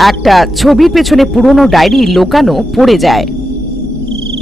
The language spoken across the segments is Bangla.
একটা ছবির পেছনে পুরনো ডায়েরি লোকানো পড়ে যায়।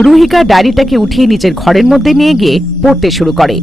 রুহিকা ডায়েরিটাকে উঠিয়ে নিজের ঘরের মধ্যে নিয়ে গিয়ে পড়তে শুরু করে।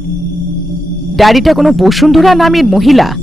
ডায়েরিটা কোনো বসুন্ধরা নামের মহিলা।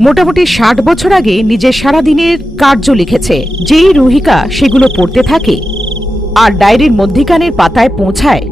মোটামুটি ষাট বছর আগে নিজের সারাদিনের কার্য লিখেছে, যেই রুহিকা সেগুলো পড়তে থাকে। আর ডায়েরির মধ্যিখানের পাতায় পৌঁছায়।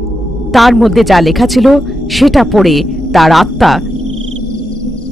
তার মধ্যে যা লেখা ছিল সেটা পড়ে তার আত্মা।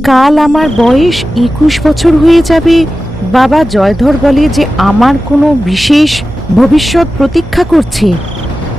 কাল আমার বয়স একুশ বছর হয়ে যাবে বাবা জয়ধর বলে যে আমার কোনো বিশেষ ভবিষ্যৎ প্রতীক্ষা করছে।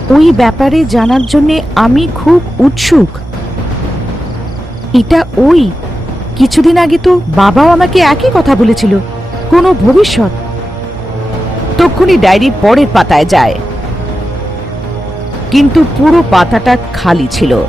ওই ব্যাপারে জানার জন্য আমি খুব উৎসুক। এটা ওই। কিছুদিন আগে তো বাবাও আমাকে একই কথা বলেছিল, কোনো ভবিষ্যৎ। তক্ষুনি ডায়েরির পরের পাতায় যায়। কিন্তু পুরো পাতাটা খালি ছিল।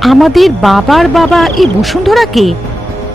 আমাদের বাবার বাবা এই বসুন্ধরাকে?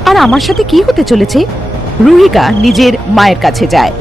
আর আমার সাথে কি হতে চলেছে? রুহিকা নিজের মায়ের কাছে যায়।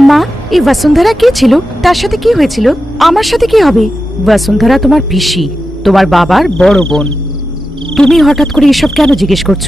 মা, এই বসুন্ধরা কে ছিল? তার সাথে কি হয়েছিল? আমার সাথে কি হবে? বসুন্ধরা তোমার পিসি, তোমার বাবার বড় বোন। তুমি হঠাৎ করে এসব কেন জিজ্ঞেস করছ?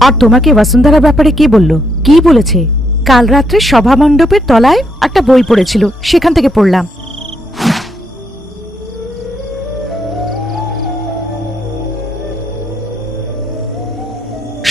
আর তোমাকে বসুন্ধরার ব্যাপারে কে বলল? কি বলেছে? কাল রাত্রে সভা মণ্ডপের তলায় একটা বই পড়েছিল, সেখান থেকে পড়লাম।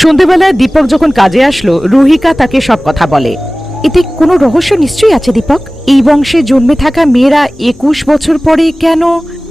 সন্ধেবেলায় দীপক যখন কাজে আসলো, রুহিকা তাকে সব কথা বলে। এতে কোনো রহস্য নিশ্চয়ই আছে, দীপক? এই বংশে জন্মে থাকা মেয়েরা একুশ বছর পরে কেন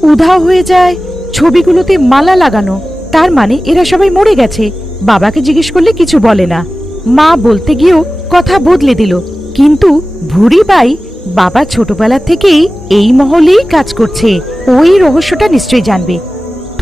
উধাও হয়ে যায়? ছবিগুলোতে মালা লাগানো, তার মানে এরা সবাই মরে গেছে। বাবাকে জিজ্ঞেস করলে কিছু বলে না। মা বলতে গিয়েও কথা বদলে দিল। কিন্তু ভুরি বাই বাবা ছোটবেলা থেকেই এই মহলেই কাজ করছে। ওই রহস্যটা নিশ্চয়ই জানবে।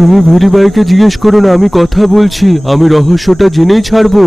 তুমি ভুরিবাইকে জিজ্ঞেস করো না, আমি কথা বলছি, আমি রহস্যটা জেনেই ছাড়বো।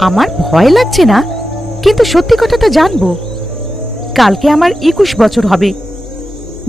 আমার ভয় লাগছে না, কিন্তু সত্যি কথাটা জানব। কালকে আমার একুশ বছর হবে।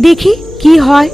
দেখি কি হয়।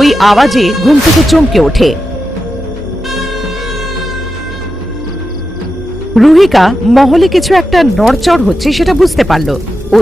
ওই আওয়াজে ঘুম থেকে চমকে ওঠে। রুহিকা মহলে কিছু একটা নড়চড় হচ্ছে, সেটা বুঝতে পারল।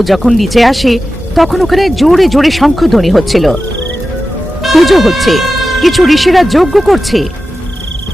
যখন নিচে আসে, তখন ওখানে জোরে জোরে শঙ্খধ্বনি হচ্ছিল। পুজো হচ্ছে, কিছু ঋষিরা যজ্ঞ করছে।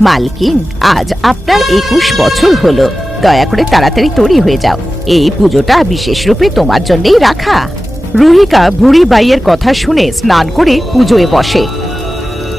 মালকিন, আজ আপনার একুশ বছর হলো। দয়া করে তাড়াতাড়ি তৈরি হয়ে যাও। এই পুজোটা বিশেষ রূপে তোমার জন্যই রাখা। রুহিকা ভুড়ি বাইয়ের কথা শুনে স্নান করে পুজোয় বসে।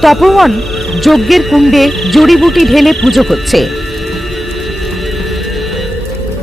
তপবন যজ্ঞের কুণ্ডে জড়িবুটি ঢেলে পুজো করছে।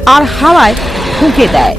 আর হাওয়ায় ফুঁকে দেয়।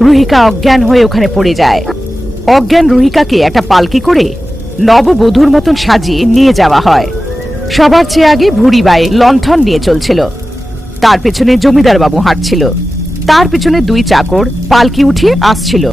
রুহিকা অজ্ঞান হয়ে ওখানে পড়ে যায়। অজ্ঞান রুহিকাকে একটা পালকি করে নববধূর মতন সাজিয়ে নিয়ে যাওয়া হয়। সবার চেয়ে আগে ভুড়ি বায়ে লণ্ঠন নিয়ে চলছিল। তার পেছনে জমিদার বাবু হাঁটছিল। তার পেছনে দুই চাকর পালকি উঠিয়ে আসছিল।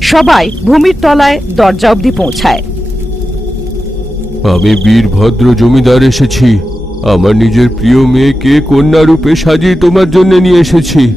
সবাই ভূমির তলায় দরজা অবধি পৌঁছায়। আমি বীরভদ্র জমিদার এসেছি। আমার নিজের প্রিয় মেয়েকে কন্যা রূপে সাজিয়ে তোমার জন্য নিয়ে এসেছি।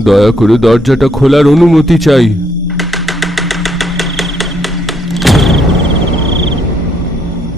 দয়া করে দরজাটা খোলার অনুমতি চাই।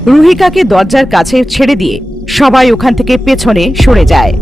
রুহিকাকে দরজার কাছে ছেড়ে দিয়ে সবাই ওখান থেকে পেছনে সরে যায়।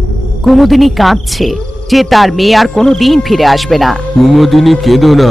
কুমুদিনী কাঁদছে যে তার মেয়ে আর কোনো দিন ফিরে আসবে না। কুমোদিনী কেঁদো না।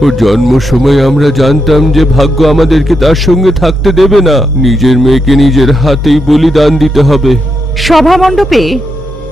ওর জন্ম সময় আমরা জানতাম যে ভাগ্য আমাদেরকে তার সঙ্গে থাকতে দেবে না। নিজের মেয়েকে নিজের হাতেই বলিদান দিতে হবে। সভা মণ্ডপে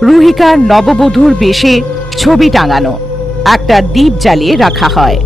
রুহিকার নববধূর বেশে ছবি টাঙানো, একটা দ্বীপ জ্বালিয়ে রাখা হয়।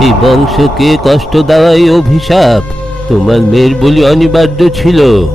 এই বংশকে কষ্ট দেওয়াই অভিশাপ। তোমার মেয়ের বলি অনিবার্য ছিল।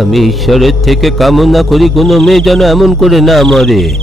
আমি ঈশ্বরের থেকে কামনা করি, কোনো মেয়ে যেন এমন করে না মরে।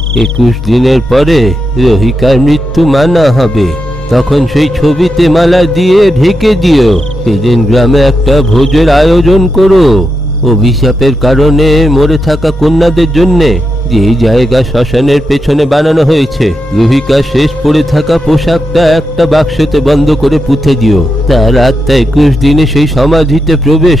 একুশ দিনের পরে রহিকার মৃত্যু মানা হবে। তখন সেই ছবিতে মালা দিয়ে ঢেকে দিও। সেদিন গ্রামে একটা ভোজের আয়োজন করো। অভিশাপের কারণে মরে থাকা কন্যাদের জন্যে যে জায়গা শ্মশানের পেছনে বানানো হয়েছে, রুহিকা শেষ পড়ে থাকা পোশাকটা একটা বাক্সতে বন্ধ করে পুঁতে দিও। তার আত্মা একুশ দিনে সেই সমাধিতে প্রবেশ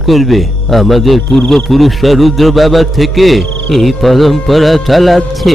করবে। আমাদের পূর্বপুরুষরা রুদ্র বাবার থেকে এই পরম্পরা চালাচ্ছে।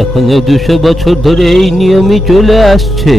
এখনও দুশো বছর ধরে এই নিয়মই চলে আসছে।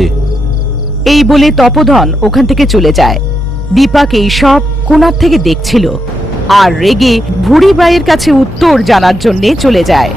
এই বলে তপধন ওখান থেকে চলে যায়। দীপাক এই সব কোনার থেকে দেখছিল। আর রেগে ভুড়িবাইয়ের কাছে উত্তর জানার জন্য চলে যায়।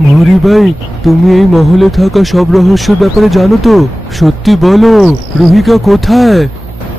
মরি ভাই তুমি এই মহলে থাকা সব রহস্যের ব্যাপারে জানো তো? সত্যি বলো রুহিকা কোথায়?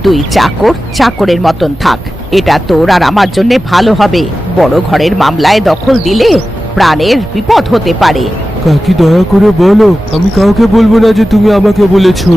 তুই চাকর চাকরের মতন থাক। এটা তোর আর আমার জন্য ভালো হবে। বড় ঘরের মামলায় দখল দিলে প্রাণের বিপদ হতে পারে। কাকি দয়া করে বলো আমি কাউকে বলব না যে তুমি আমাকে বলেছ।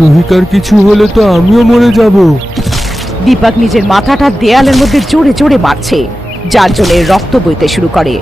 রুহিকার কিছু হলে তো আমিও মরে যাব। দীপক নিজের মাথাটা দেয়ালের মধ্যে জোরে জোরে মারছে, যার জন্য রক্ত বইতে শুরু করে।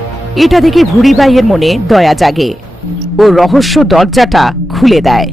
এটা দেখে ভুড়িবাইয়ের মনে দয়া জাগে। ও রহস্য দরজাটা খুলে দেয়,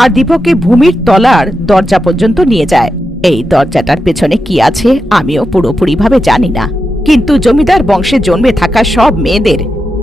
আর দীপককে ভূমির তলার দরজা পর্যন্ত নিয়ে যায়। এই দরজাটার পেছনে কি আছে আমিও পুরোপুরিভাবে জানি না। কিন্তু জমিদার বংশে জন্মে থাকা সব মেয়েদের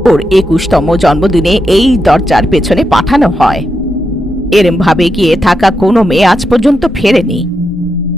ওর একুশতম জন্মদিনে এই দরজার পেছনে পাঠানো হয়। এরম ভাবে গিয়ে থাকা কোনো মেয়ে আজ পর্যন্ত ফেরেনি।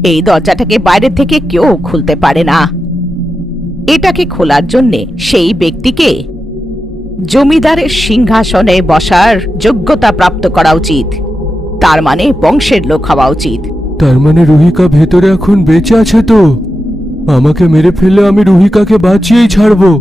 এই দরজাটাকে বাইরে থেকে কেউ খুলতে পারে না। এটাকে খোলার জন্যে সেই ব্যক্তিকে জমিদারের সিংহাসনে বসার যোগ্যতা প্রাপ্ত করা উচিত। তার মানে বংশের লোক হওয়া উচিত। তার মানে রুহিকা ভেতরে এখন বেঁচে আছে তো? আমাকে মেরে ফেললে আমি রুহিকাকে বাঁচিয়েই ছাড়বো।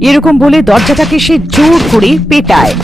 এরকম বলে দরজাটাকে সে জোর করে পেটায়।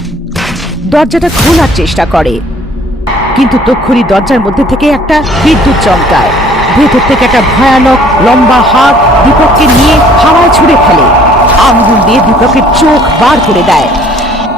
দরজাটা খোলার চেষ্টা করে। কিন্তু তক্ষুনি দরজার মধ্যে থেকে একটা বিদ্যুৎ চমকায়। ভেতর থেকে একটা ভয়ানক লম্বা হাত দীপককে নিয়ে হাওয়ায় ছুড়ে ফেলে। আঙ্গুল দিয়ে দীপকের চোখ বার করে দেয়।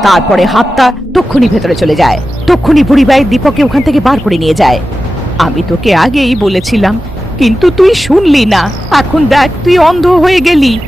তারপরে হাতটা তক্ষুনি ভেতরে চলে যায়। তক্ষুনি বুড়িবাই দীপককে ওখান থেকে বার করে নিয়ে যায়। আমি তোকে আগেই বলেছিলাম, কিন্তু তুই শুনলি না। এখন দেখ, তুই অন্ধ হয়ে গেলি।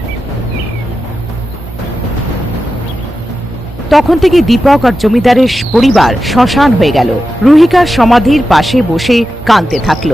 তখন থেকে দীপক আর জমিদারের পরিবার শ্মশান হয়ে গেল। রুহিকার সমাধির পাশে বসে কাঁদতে থাকল।